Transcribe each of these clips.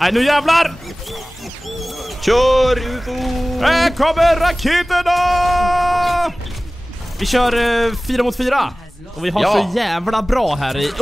Nej, nu jävlar! Kör UFO! Här kommer raketerna! Vi kör eh, fyra mot fyra. Och vi har Ja. så jävla bra här i...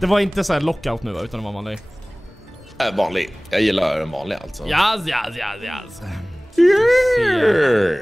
Det var inte så här lockout nu utan det var vanlig. Äh, vanlig. Jag gillar den vanliga alltså. Yes, yes, yes, yes. Yes.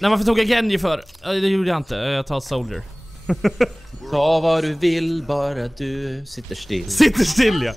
Nej, varför tog jag Genji för? Det gjorde jag inte. Jag tar Soldier. Ta vad du vill, bara du sitter still. Sitter still ja.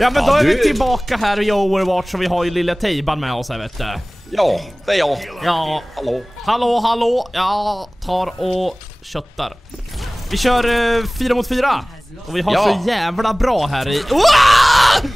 Ja men Ja, då är du- vi tillbaka här i Overwatch och vi har ju lilla Tejban med oss här vet du. Ja, det är jag. Ja, Hallå. hallå hallå. Jag tar och köttar. Vi kör eh, fyra mot fyra. Och vi har Ja. så jävla bra här i... Uah!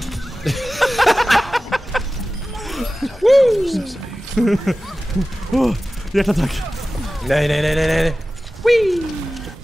Oh, Hjärtattack. Nej, nej, nej, nej, nej.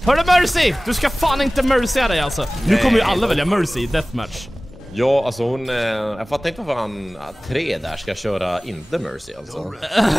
Hörru Mercy! Du ska fan inte mercya dig alltså. Nu kommer ju alla välja Mercy i Deathmatch. Ja, alltså hon... Eh, jag fattar inte varför han... ah, Tre där ska köra inte Mercy alltså.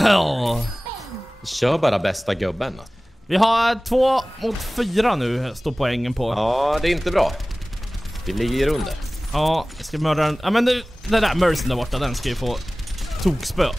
Ja. Kör bara bästa gubben. Vi har två mot fyra nu, står poängen på. Ja, Ja, det är inte bra. Vi ligger under. jag ska mörda den. Ja men det, det där Mercy där borta, den ska ju få tokspö.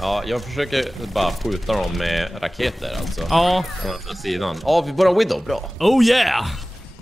Ja, jag försöker bara skjuta dem med raketer alltså. Ja, Från andra sidan. Ja, vi bara Widow, bra. oh yeah!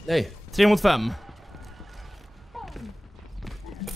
Nej. Tre mot fem.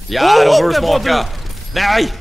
Ja, Oh, då får du smaka. Nej!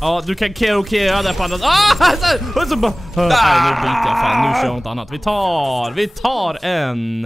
Ja, du kan KO-KA där på andra... Ah! Och så bara... Nej, nu byter jag fan. Nu kör jag något annat. Vi tar... Vi tar en...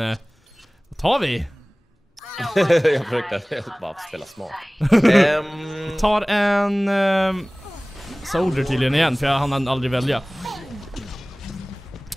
Vad tar vi? jag försökte bara spela smart. Ehm, Tar en... Um, Soldier tydligen igen, för jag hann aldrig välja.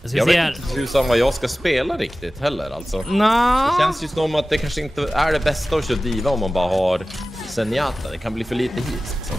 Jag vet inte tusan vad jag ska spela riktigt heller alltså. Nja... Det känns ju som att det kanske inte är det bästa att köra Diva om man bara har Zenyatta. Det kan bli för lite hit. Liksom.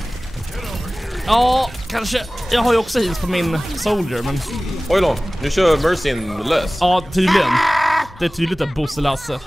Ja, kanske. Jag har ju också heals på min Soldier, men... Oj då, nu kör Mercyn lös. Ja, tydligen. Det är tydligt att Bosse Lasse.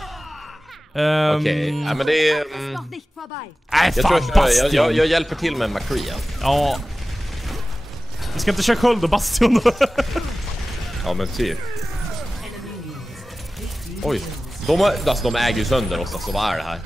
Um, Okej, ja, men det är... Mm. Nej, jag, fan tror jag, jag, jag, jag hjälper till med McCree. Ja. Vi ska inte köra sköld och Bastion. Ja men typ. Oj. De, har, alltså, de äger ju sönder oss alltså, vad är det här?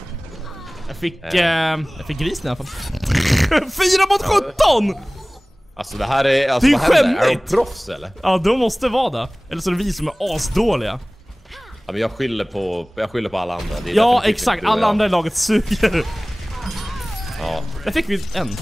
Jag fick... Eh, jag fick grisen i alla fall. Fyra mot 17! Alltså det här är... Alltså, Det är vad händer? Är de skämmigt. proffs eller? Ja, de måste vara det. Eller så är det vi som är asdåliga. Ja, men jag skyller på, jag skyller på alla andra. Det är Ja, exakt. Alla andra i laget suger. Ja. Där fick vi en.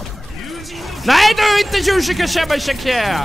Nej du, inte Yushika Shemashake!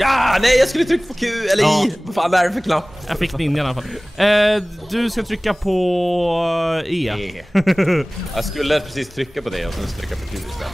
ja, nej jag skulle trycka på Q eller Ja. I. Vad fan är det för knapp? Jag fick ninjan i alla fall. Eh, du ska trycka på E. E. Jag skulle precis trycka på det och sen trycka på Q istället.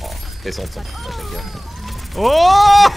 Ja, det är sånt som jag tänker. Oh!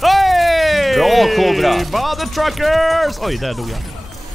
Hey! Bra, Cobra. Mother truckers! Oj, där dog jag.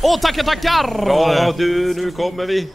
Åh, tackar, tackar! Ja du, nu kommer vi.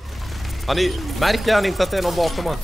Han är, märker han inte att det är någon bakom han?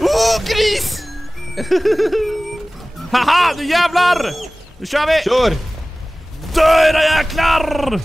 Oh, gris! Haha, nu jävlar! Nu kör vi! Kör! Dö era jäklar!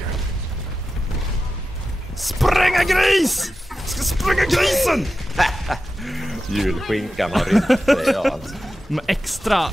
Spränga gris! Jag ska spränga grisen! Julskinkan har rymt. Är jag alltså. Med extra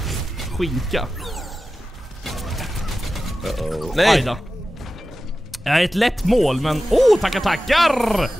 skinka. Uh-oh. Aj Nej! då. Jag är ett lätt mål, men... Oh, tackar, tackar!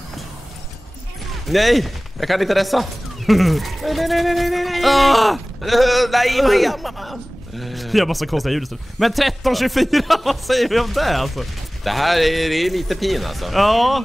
Nej! Jag kan inte resa. nej, nej, nej, nej, nej, nej. Ah! Uh, nej, Maja, mamma. Jag gör massa konstiga ljud istället. Men 13.24, vad säger vi om det alltså? Det här är, det är lite pin alltså. Ja,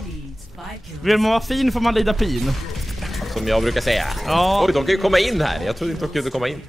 vill man vara fin får man lida pin. Som jag brukar säga. Ja. Oj, de kan ju komma in här. Jag trodde inte de kunde komma in.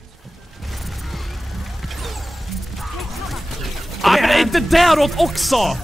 Nej, men det är inte däråt också!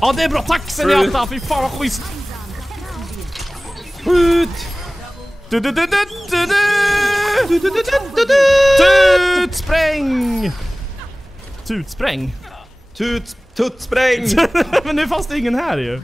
Ja, det är bra. Tack Zenyatta, fy fan vad schysst! Skjut! Du, du, du, du, du, du. Tutspräng! Tutspräng? Tut, tuttspräng! men nu fanns det ingen här ju.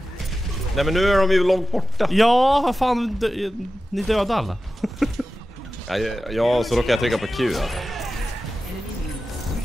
Nej men nu är de ju långt borta. Ja, vad fan, dö, ni dödade alla. Ja, ja, så råkar jag trycka på Q alltså.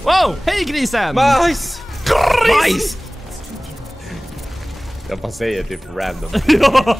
Wow, hej grisen! Bajs! Gris! Jag bara säger typ random. Ja.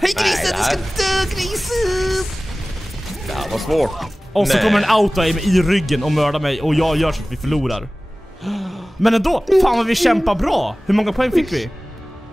Hej grisen, du ska dö grisen! Det här var svårt. Och så Nej. kommer en auto-aim i ryggen och mördar mig och jag gör så att vi förlorar. Men ändå, fan vad vi kämpar bra! Hur många poäng fick vi?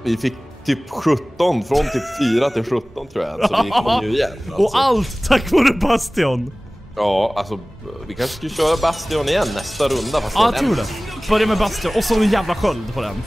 Vi fick typ 17, från typ 4 till 17 tror jag. Så vi kom ju igen. Alltså. Och allt tack vare Bastion! Ja, alltså vi kanske skulle köra Bastion igen nästa runda. Fast Ja, jag tror det. Börja med Bastion och så en jävla sköld på den.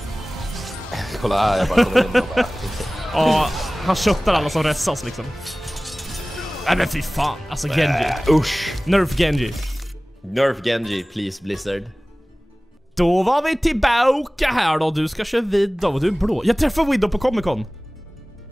Kolla här, jag bara kommer in och bara... Ja, han köttar alla som ressas liksom. Nej men fy fan, alltså Genji. Usch! Nerf Genji. Nerf Genji, please Blizzard. Då var vi tillbaka här då, du ska köra Widow och du är blå. Jag träffade Widow på Comic Con.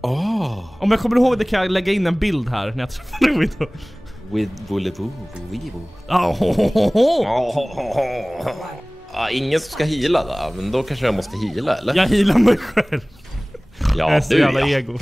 Åh! Om jag kommer ihåg det kan jag lägga in en bild här när jag träffade Widow. With ho, ho, ho, ho. Ja, ingen som ska heala då, men då kanske jag måste heala eller? Jag healar mig själv. Ja, jag är så du jävla ja. ego.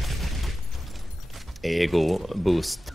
Ego boost.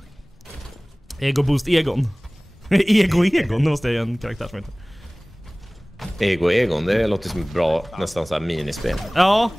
Ego boost Egon. Ego Egon, nu måste jag göra en karaktär som heter. Ego Egon, det låter som ett bra, nästan så här minispel. Ja.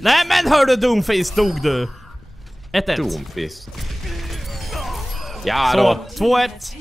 Nej men hördu Doomface, dog du. 1-1. Doomfist. Ja då. Så, 2-1.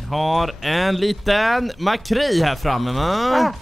Jag har en liten makri här framme va?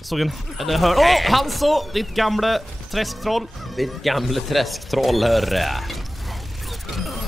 Såg en... Eller hör... Åh! Hanso! Ditt gamla träsktroll. Ditt gamla träsktroll hörre.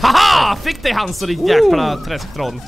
Haha! Fick dig Hanso ditt jäkla träsktroll.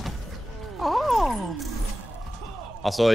Alltså...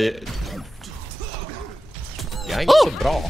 Jag är inte så bra.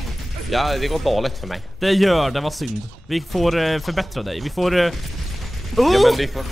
Ja, det går dåligt för mig. Det gör det, var synd. Vi får eh, förbättra dig. Vi får... Uh, Ja, men vi får...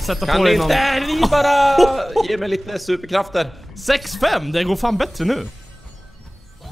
sätta Kan på dig någon... inte ni bara ge mig lite superkrafter? 6-5! Det går fan bättre nu.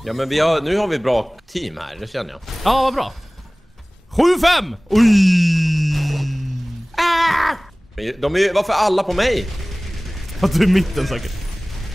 Ja, men vi har, nu har vi bra team här, det känner jag. Ja, vad bra. 7-5! Oj! De är ju, varför alla på mig? Att du är mitten säkert.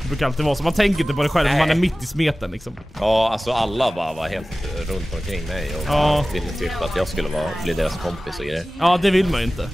Det brukar alltid vara så. Man tänker inte på det själv, men man är mitt i smeten liksom. Ja, alltså alla bara var helt eh, runt omkring mig och Ja. ville typ att jag skulle vara, bli deras kompis och grejer. Ja, det vill man ju inte.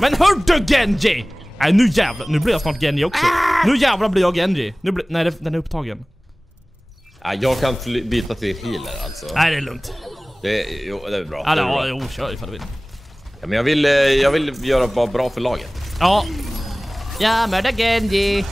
Men hördu Genji! Nej nu jävlar, nu blir jag snart Genji också. Nu jävlar blir jag Genji. Nu blir, nej den är upptagen. Ja, jag kan byta till healer alltså. Nej det är lugnt. Det, jo, det är bra. Ja, det är ja, bra. jo, kör ifall du vill. Ja, men jag vill, eh, jag vill göra bara bra för laget. Ja. Ja, mörda Genji.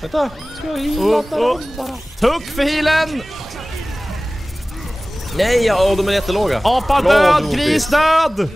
Vänta, ska jag Oh, oh. Tuck för healen! Nej, ja, de är jättelåga. Apa död, gris död!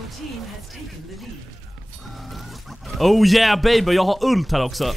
Oh yeah baby, jag har ult här också.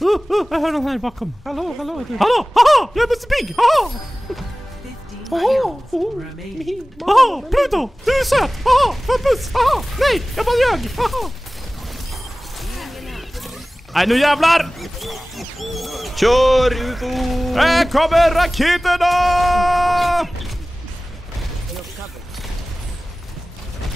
Uh, uh, jag hör någon här bakom. Hallå, hallå! Du. Hallå, haha! Jag är Mr Pig! Haha! Oh, oh. Haha! Pluto! Du är söt! Haha! Puss! Haha! Nej! Jag bara ljög! Haha! Nej nu jävlar! Kör UFO! Här kommer raketerna!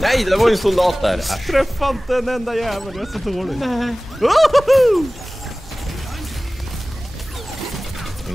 Nej, det var ju en soldat där. Äsch. Träffar inte en enda jävel, jag är så dålig. Nej.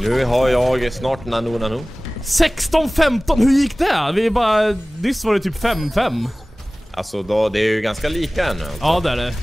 Nu har jag snart Nano Nano. 16-15, hur gick det? Vi är bara... Nyss var det typ 5-5. Alltså, då, det är ju ganska lika ännu. Alltså. Ja det är det.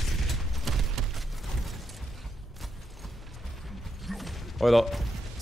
Oj då.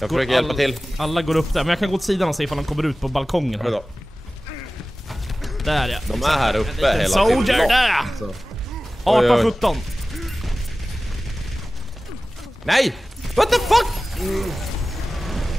Jag Går försöker hjälpa alla- till. Alla går upp där, men jag kan gå åt sidan och se ifall de kommer ut på balkongen Oj här. då. Där ja. De är här uppe hela tiden. soldier där! Oj, oj. 18-17. Nej! What the fuck?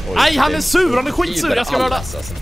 Oj, Nej, han det är sur, han är skitsur, jag ska allas, alltså.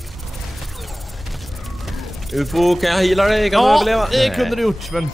UFO, kan jag heala dig? Kan du Ja, överleva? det Nej. kunde du gjort, men...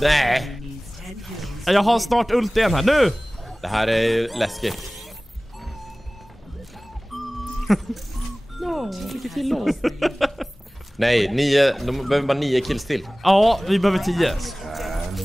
Nej! Jag har snart ult igen här, nu! Det här är ju läskigt. Nej, nio, de behöver bara nio kills till. Ja, vi behöver 10.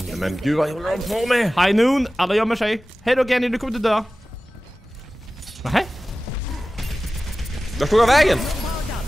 Ja, men gud vad håller de på med? High noon, alla gömmer sig. Hej då Genny, du kommer inte dö. Nähä? Där stod jag vägen!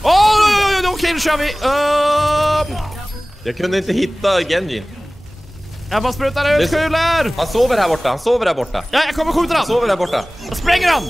Åh, oj, okej då kör vi! Ehm, Jag kunde inte hitta Genji. jag bara sprutar ut Det är så- kulor! Han sover här borta, han sover där borta. Ja, jag kommer skjuta Han den! sover där borta. Jag spränger den!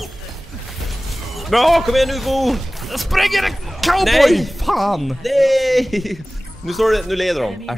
Bra, kom igen UFO! Jag spränger cowboy! Nej! Fan! Nej! Nu står det, nu leder de.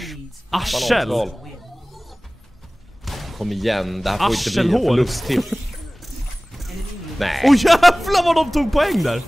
Arsel! Bananskal. kom igen. Det här får inte bli en Arselhål. förlust till. Nej, Oj jävlar vad de tog poäng där!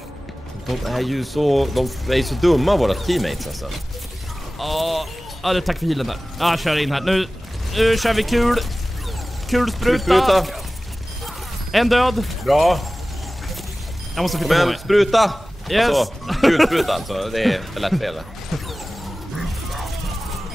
De är ju så... De är ju så dumma våra teammates alltså. Ja, ja är tack för healen där. Ja, kör in här. Nu, nu kör vi kul. Kulspruta. Spruta! En död. Bra! Jag måste flytta på mig. spruta! Yes. Alltså, kulspruta alltså. Det är för lätt fel.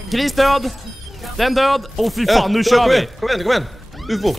Gris död. Den död. Åh fy fan, nu Äh, kör kom vi. Kom igen, kom igen! Ufo!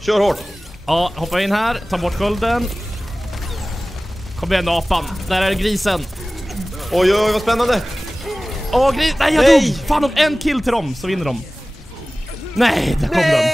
Kör hårt! Ja, hoppa in här. Ta bort skölden. Kom igen apan. Där är grisen. Oj, oj, oj, vad spännande! Åh gris. Nej jag Nej. dog. Fan om en kill till dem så vinner de. Nej, där kom den.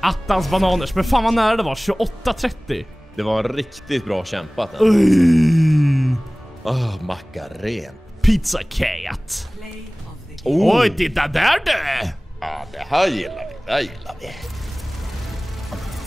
Attans bananers. Men fan vad nära det var. 28-30. Det var riktigt bra kämpat. Åh, mackaren. Pizza cat. Play of the Oh. Oj, titta där du! Ja, det här gillar vi. Det här gillar vi.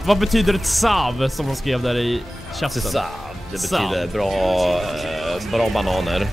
Vad betyder ett sav som de skrev där i chatten? Sav. Det betyder bra, eh, bra bananer.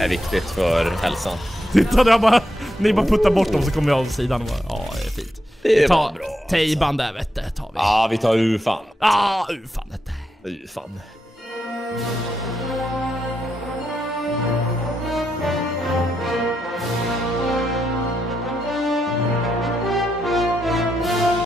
är viktigt för hälsan. Titta där bara, ni bara puttar bort dem så kommer jag av sidan och bara, ja det är fint. Det Ta var bra. tejban där vet du, tar vi. Ja, vi tar ufan. Ah, ufan detta. Ufan.